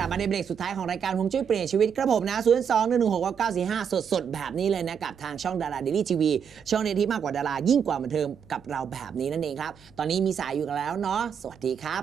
ลับมาในเบรกสุดท้ายของรายการฮวงจุ้ยเปลี่ยนชีวิตครับผมนะ 0 2 1 1 6 9 4 5 สดสดๆแบบนี้เลยนะ กับทางช่องดาราเดลี่ทีวีช่องเนที่มากกว่าดารายิ่งกว่าบันเทิงกับเราแบบนี้นั่นเองครับ ตอนนี้มีสายอยู่กันแล้วเนาะสวัสดีครับ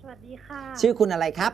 สวัสดีค่ะ ชื่อคุณอะไรครับ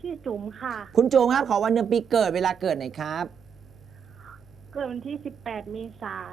ชื่อจุ๋มค่ะ คุณโจงครับขอวันเดือนปีเกิดเวลาเกิดหน่อยครับ เกิดวันที่ 18 เมษาย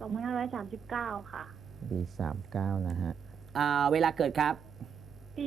น 2539 ค่ะปีสามเก้านะฮะอ่าเวลาเกิดครับปี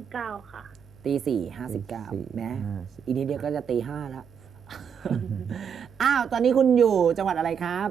459 ค่ะ ตีสี่ห้าสิบเก้าสี่นะห้าอีกนิดเดียวก็จะตีห้าแล้วอ้าว ตอนนี้คุณอยู่จังหวัดอะไรครับ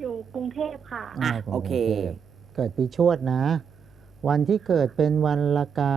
อยู่กรุงเทพค่ะ อะาของโอเคกรุงทพเกิดปีชวดนะ วันที่เกิดเป็นวันละกา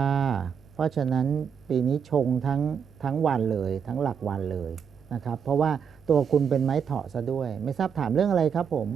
เพราะฉะนั้นปีนี้ชงทั้งทั้งวันเลย ทั้งหลักวันเลยนะครับ เพราะว่าตัวคุณเป็นไม้เถาะซะด้วย ไม่ทราบถามเรื่องอะไรครับผม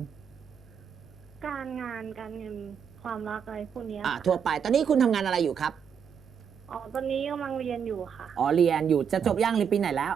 การงานการเงินความรักอะไรพวกเนี้ยอ่าทั่วไป ตอนนี้คุณทำงานอะไรอยู่ครับ อ๋อ ตอนนี้กำลังเรียนอยู่ค่ะ อ๋อเรียนอยู่จะจบย่างเรียนปีไหนแล้ว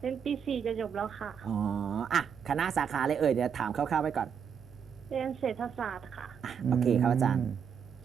เรียนปี4จะจบแล้วค่ะ อ๋ออะคณะสาขาเลยเอ่ยเดี๋ยวถามคร่าวๆไว้ก่อนเรียนเศรษฐศาสตร์ค่ะ อะโอเคครับอาจารย์ ม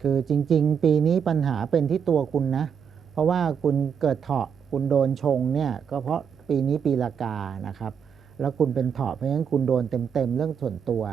คือจริง ๆ ปีนี้ปัญหาเป็นที่ตัวคุณนะ เพราะว่าคุณเกิดเถาะคุณโดนชงเนี่ยก็เพราะปีนี้ปีละกานะครับ แล้วคุณเป็นเถาะเพราะฉะนั้นคุณโดนเต็มๆเรื่องส่วนตัว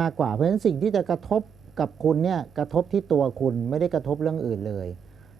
มากกว่าเพราะฉะนั้นสิ่งที่จะกระทบกับคุณเนี่ยกระทบที่ตัวคุณไม่ได้กระทบเรื่องอื่นเลย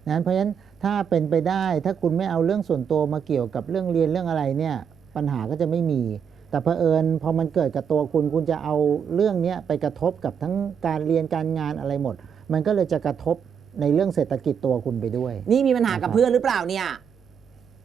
นั้นเพราะฉะนั้นถ้าเป็นไปได้ถ้าคุณไม่เอาเรื่องส่วนตัวมาเกี่ยวกับเรื่องเรียนเรื่องอะไรเนี่ยปัญหาก็จะไม่มี แต่เผอิญพอมันเกิดกับตัวคุณคุณจะเอาเรื่องเนี้ยไปกระทบกับทั้งการเรียนการงานอะไรหมด มันก็เลยจะกระทบในเรื่องเศรษฐกิจตัวคุณไปด้วย นี่มีปัญหากับเพื่อนหรือเปล่าเนี่ย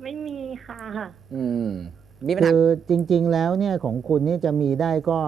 ไม่มีค่ะอืมมีปัญหาคือจริง ๆ แล้วเนี่ยของคุณนี่จะมีได้ก็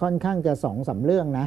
ค่อนข้างจะสองสามเรื่องนะ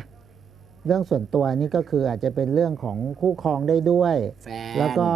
เรื่องส่วนตัวนี่ก็คืออาจจะเป็นเรื่องของคู่ครองได้ด้วย แฟนแล้วก็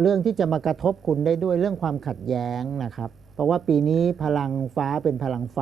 เรื่องที่จะมากระทบคุณได้ด้วยเรื่องความขัดแย้งนะครับ เพราะว่าปีนี้พลังฟ้าเป็นพลังไฟ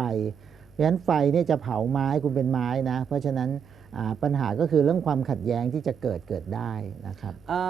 เพราะฉะนั้นไฟเนี่ยจะเผาไม้คุณเป็นไม้นะ เพราะฉะนั้นอ่าปัญหาก็คือเรื่องความขัดแย้งที่จะเกิดเกิดได้นะครับ เอ่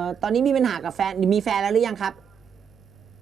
อตอนนี้มีปัญหากับแฟนมีแฟนแล้วหรือยังครับ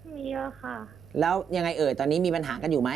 มีแล้วค่ะ แล้วยังไงเอ่ยตอนนี้มีปัญหากันอยู่ไหม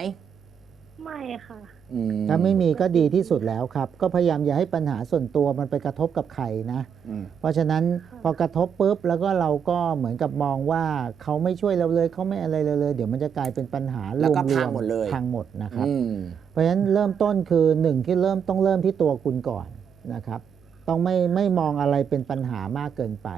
ไม่ค่ะ อืถ้าไม่มีก็ดีที่สุดแล้วครับ ก็พยายามอย่าให้ปัญหาส่วนตัวมันไปกระทบกับใครนะ อืม เพราะฉะนั้นค่ะพอกระทบปุ๊บแล้วก็เราก็เหมือนกับมองว่าเขาไม่ช่วยเราเลยเขาไม่อะไรเลยเลย เดี๋ยวมันจะกลายเป็นปัญหารแล้ววมก็ๆพังหมดเลย พังหมดนะครับ อืม เพราะฉะนั้นเริ่มต้นคือหนึ่งที่เริ่มต้องเริ่มที่ตัวคุณก่อนนะครับ ต้องไม่ไม่มองอะไรเป็นปัญหามากเกินไป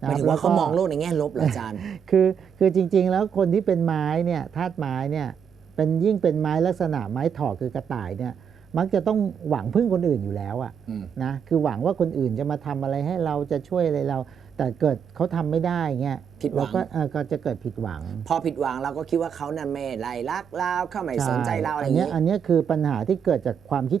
หนะมายคถึรับงว่าแล้วเขาก็มองโลกในแง่ลบเหรออาจารย์ คือคือจริง ๆ แล้วคนที่เป็นไม้เนี่ยธาตุไม้เนี่ย เป็นยิ่งเป็นไม้ลักษณะไม้ถอกคือกระต่ายเนี่ย มักจะต้องหวังพึ่งคนอื่นอยู่แล้วอะอืม นะคือหวังว่าคนอื่นจะมาทำอะไรให้เราจะช่วยอะไรเรา แต่เกิดเขาทำไม่ได้เงี้ยผิดหวัง เราก็เอ่อก็จะเกิดผิดหวังพอผิดหวังเราก็คิดว่าเขานั่นไม่ไรรักเราเข้าไม่สนใจเราอะไรออัย่างเนี้ยนี้อันเนี้ยคือปัญหาที่เกิดจากความคิด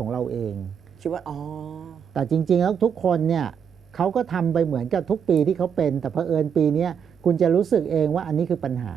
ของเราเอง คิดว่าอ๋อ แต่จริง ๆ แล้วทุกคนเนี่ยเขาก็ทำไปเหมือนกับทุกปีที่เขาเป็น แต่เผอิญปีเนี้ยคุณจะรู้สึกเองว่าอันนี้คือปัญหา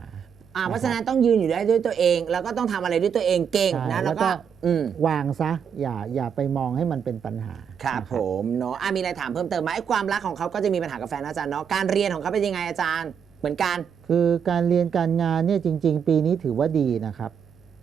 อ่าเพราะฉะนั้นต้องยืนอยู่ได้ด้วยตัวเอง แล้วก็ต้องทำอะไรด้วยตัวเองเก่งใช่นะแล้แล้ววก็ก็อืมวางซะอย่าอย่าไปมองให้มันเป็นปัญหาครับนะผมเนาะอะมีอะไรถามเพิ่มเติมไหมไอ้ความรักของเขาก็จะมีปัญหากับแฟนนะอาจารย์เนาะการเรียนของเขาเป็นยังไงอาจารย์ เหมือนกัน คือการเรียนการงานเนี่ยจริง ๆ ปีนี้ถือว่าดีนะครับ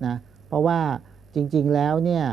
นะเพราะว่าจริง ๆแล้วเนี่ย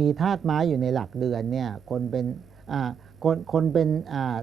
มีธาตุไม้อยู่ในหลักเดือนเนี่ยคนเป็นอ่าคนคนเป็นอ่า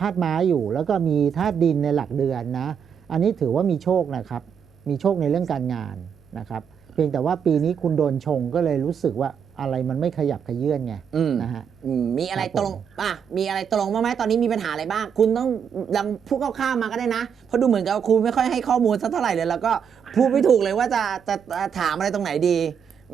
ธาตุไม้อยู่ แล้วก็มีธาตุดินในหลักเดือนนะ อันนี้ถือว่ามีโชคนะครับ มีโชคในเรื่องการงานนะครับ เพียงแต่ว่าปีนี้คุณโดนชงก็เลยรู้สึกว่าอะไรมันไม่ขยับขยื่นไงอืม นะฮะ อืมมีอะไรครับตรงผมอะมีอะไรตรงบ้างไหมตอนนี้มีปัญหาอะไรบ้าง คุณต้องลองพูดคร่าวๆมาก็ได้นะ เพราะดูเหมือนกับคุณไม่ค่อยให้ข้อมูลสักเท่าไหร่เลย แล้วก็พูดไม่ถูกเลยว่าจะจะจะถามอะไรตรงไหนดี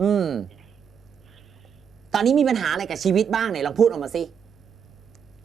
อืม ตอนนี้มีปัญหาอะไรกับชีวิตบ้างไหนลองพูดออกมาสิ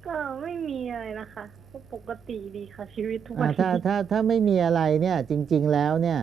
ก็ไม่มีอะไรนะคะ ก็ปกติดีค่ะชีวิตทุกวัอ่านถ้าถ้าถ้าไม่มีอะไรเนี่ยจริง ๆแล้วเนี่ย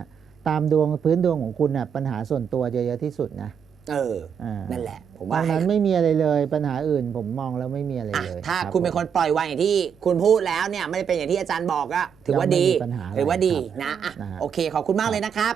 ตามดวงพื้นดวงของคุณน่ะปัญหาส่วนตัวจะเยอะที่สุดนะเออ อ่านั่นแหละ ผมตว่าอนให้นั้นไม่มีอะไรเลยปัญหาอื่นผมมองแล้วไม่มีอะไรอะเลยถ้ารับคุณเป็นผมคนปล่อยวางอย่างที่คุณพูดแล้วเนี่ยไม่ได้เป็นอย่างที่อาจารย์บอกก็ถือว่ายังไม่ดีมีปัญหาอะไรถือว่าดีครับ นะอะนะฮะ โอเค ขอบคุณมากเลยนะครับ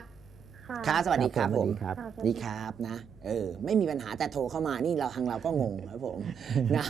ค่ะ ครับสวัสดีครับสผวัสมดีครับค่ะสวัสดีครับนะ เออ ไม่มีปัญหาแต่โทรเข้ามานี่เราทางเราก็งงครับผม นะ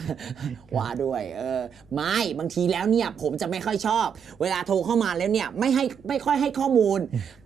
ว่าด้วย เออไม่บางทีแล้วเนี่ยผมจะไม่ค่อยชอบ เวลาโทรเข้ามาแล้วเนี่ยไม่ให้ไม่ค่อยให้ข้อมูล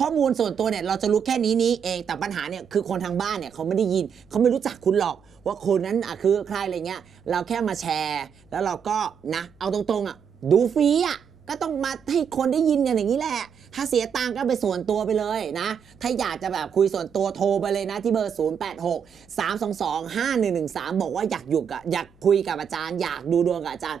ข้อมูลส่วนตัวเนี่ยเราจะรู้แค่นี้นี้เองแต่ปัญหาเนี่ยคือคนทางบ้านเนี่ยเขาไม่ได้ยินเขาไม่รู้จักคุณหรอก ว่าคนนั้นอะคือใครอะไรเงี้ย เราแค่มาแชร์ แล้วเราก็นะ เอาตรงๆอะดูฟรีอะ ก็ต้องมาให้คนได้ยินกันอย่างนี้แหละ ถ้าเสียตังค์ก็ไปส่วนตัวไปเลยนะ ถ้าอยากจะแบบคุยส่วนตัวโทรไปเลยนะที่เบอร์ 0 8 6 3 2 2 5 1 1 3 บอกว่าอยากอยู่กับอยากคุยกับอาจารย์ อยากดูดวงกับอาจารย์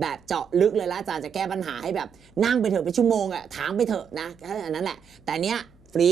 แบบเจาะลึกเลยแล้วอาจารย์จะแก้ปัญหาให้แบบนั่งไปเถอะไปนชั่วโมงอะถามไปเถอะนะแค่นั้นแหละ แต่เนี้ยฟรี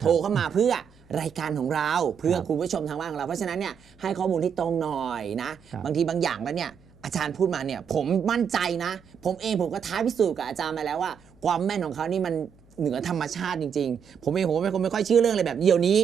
โทรเข้ามาเพื่อรายการของเราเพื่อครับคุณผู้ชมทางบ้านของเรา เพราะฉะนั้นเนี่ยให้ข้อมูลที่ตรงหน่อยนะครับบางทีบางอย่างแล้วเนี่ย อาจารย์พูดมาเนี่ยผมมั่นใจนะ ผมเองผมก็ท้าพิสูจน์กับอาจารย์มาแล้วว่า ความแม่นของเขานี่มันเหนือธรรมชาติจริง ๆ ผมเองผมเป็นคนไม่ค่อยเชื่อเรื่องอะไรแบบนี้เดี๋ยวนี้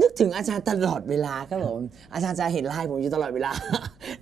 นึกถึงอาจารย์ตลอดเวลาครับผมอาจารย์จะเห็นไลน์ผมอยู่ตลอดเวลา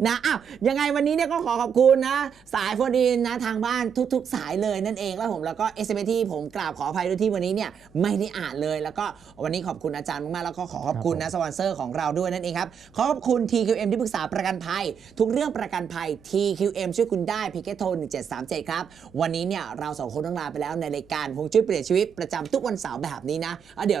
นะอ้าวยังไงวันนี้เนี่ยก็ขอขอบคุณนะ สายโฟนอินนะทางบ้านทุก ๆ สายเลยนั่นเองแล้วผมแล้วก็ s อ s ที่ผมกราบขออภัยด้วยที่วันนี้เนี่ยไม่ได้อ่านเลย แล้วก็วันนี้ขอบคุณอาจารย์มากๆแล้วก็ขอขอบคุณนะสปอนเซอร์ของเราด้วยนั่นเองครับขอขอบคุณ TQM ที่ปรึกษาประกันภัย ทุกเรื่องประกันภัย TQM ช่วยคุณได้เพียงแค่โทร1737ครับวันนี้เนี่ยเราสองคนต้องลาไปแล้วในรายการพงจุ้ยเปลี่ยนชีวิตประจำทุกวันเสาร์แบบนี้นะแล้วเดี๋ยว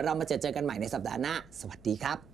เรามาเจอเจอกันใหม่ในสัปดาห์หน้าสวัสดีครับ